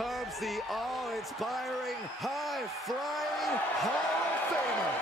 comes the awe-inspiring, high-flying Hall of Famer.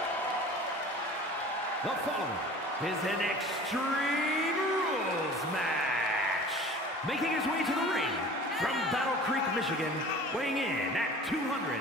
The following is an Extreme Rules match. Making his way to the ring from Battle Creek, Michigan, weighing in at 235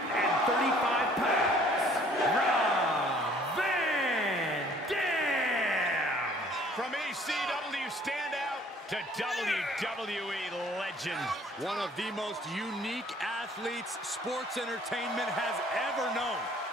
pounds, Rob Van Dam. From ECW standout to WWE legend. One of the most unique athletes sports entertainment has ever known.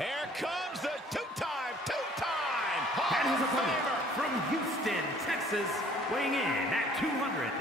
Here comes the two-time, two-time And Hall his of opponent Famer. from Houston, Texas, weighing in at 251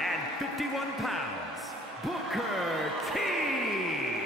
pounds, Booker T.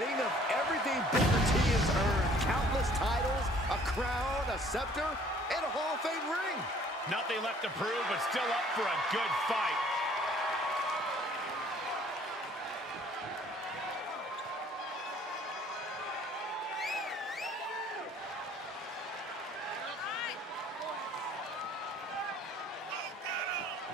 Think of everything Booker T has earned. Countless titles, a crown, a scepter, and a Hall of Fame ring. Nothing left to prove, but still up for a good fight.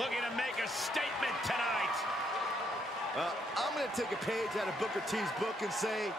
Looking to make a statement tonight. Uh, I'm going to take a page out of Booker T's book and say,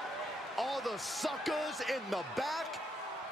all the suckers in the back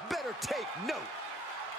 better take note.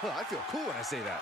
Well, I feel cool when I say that.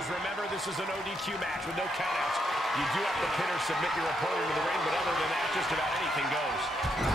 Rules, remember this is an ODQ match with no countouts. You do have to pin or submit your opponent to the ring, but other than that, just about anything goes.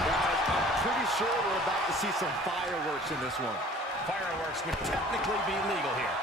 Guys, I'm pretty sure we're about to see some fireworks in this one. Fireworks would technically be legal here.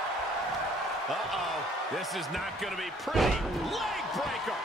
Uh-oh, this is not going to be pretty. Leg breaker!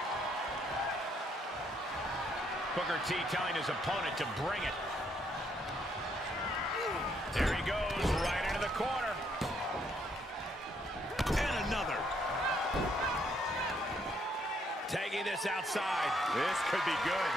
Booker T telling his opponent to bring it. There he goes, right into the corner. And another. Taking this outside. This could be good.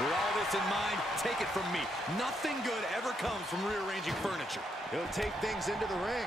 With all this in mind, take it from me. Nothing good ever comes from rearranging furniture. He'll take things into the ring.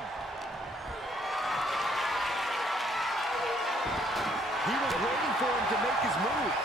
He was waiting for him to make his move.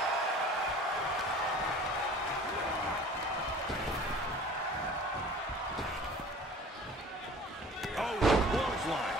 Oh, clothesline.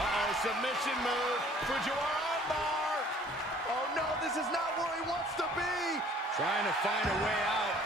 Uh-oh, submission move. Fujiwara armbar. Oh no, this is not where he wants to be. Trying to find a way out.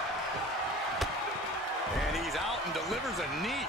And he's out and delivers a knee.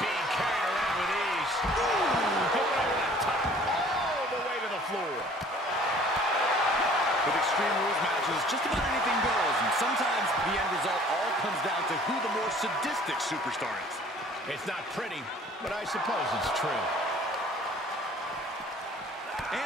Being carried around with ease. Ooh, going over the top, all the way to the floor. With Extreme Rules matches, just about anything goes, and sometimes the end result all comes down to who the more sadistic superstar is. It's not pretty, but I suppose it's true.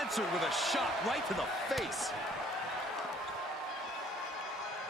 Answered with a shot right to the face.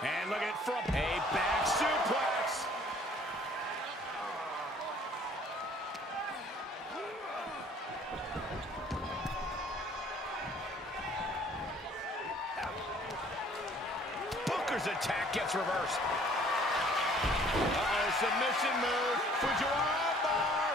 And look at from a back suplex. Booker's attack gets reversed. Uh-oh, submission move. Fujiwara bar.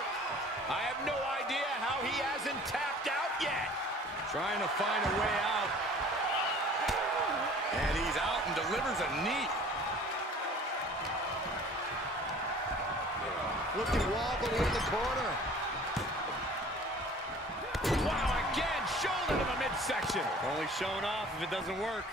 I have no idea how he hasn't tapped out yet. Trying to find a way out. And he's out and delivers a knee. Looking wobbly in the corner. Wow, again, shoulder to the midsection. Only showing off if it doesn't work.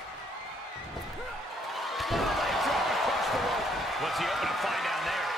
What's he hoping to find down there?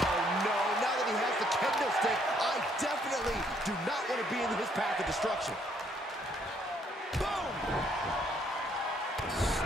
Oh no, now that he has the kendo stick, I definitely do not want to be in his path of destruction. Boom!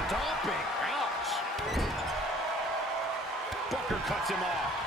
stomping. Ouch. Booker cuts him off.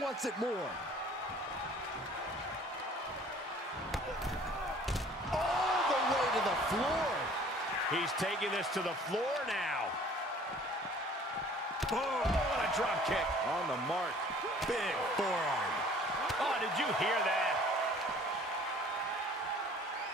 Wants it more. All the way to the floor. He's taking this to the floor now. Oh, what a drop kick. On the mark. Big forearm. Oh, did you hear that?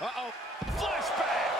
Uh-oh. Flashback!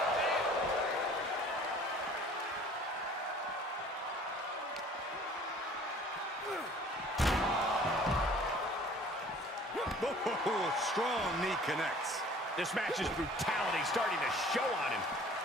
Oh, strong knee connects. This match's brutality starting to show on him.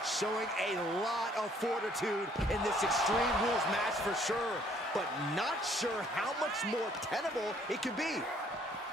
Showing a lot of fortitude in this Extreme Rules match for sure, but not sure how much more tenable it could be.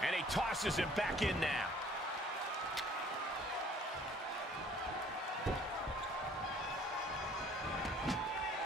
And he tosses him back in now.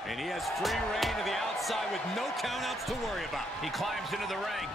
And he has free reign to the outside with no countouts to worry about. He climbs into the ring.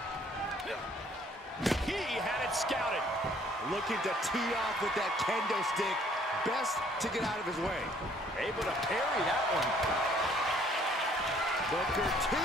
He had it scouted. Looking to tee off with that kendo stick. Best to get out of his way. Able to parry that one. Booker T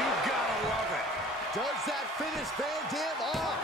You gotta love it. does that finish Van Dam off.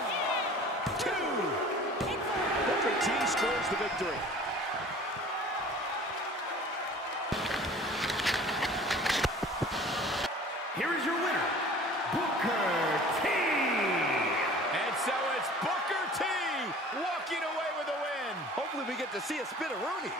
Two. Booker T scores the victory. Here is your winner, Booker T. And so it's Booker T walking away with a win. Hopefully we get to see a Spinaroonie.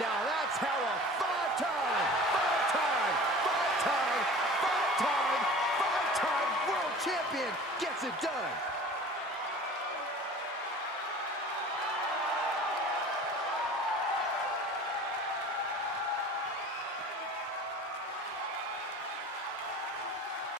Now that's how a five-time, five-time, five-time, five-time, five-time world champion gets it done.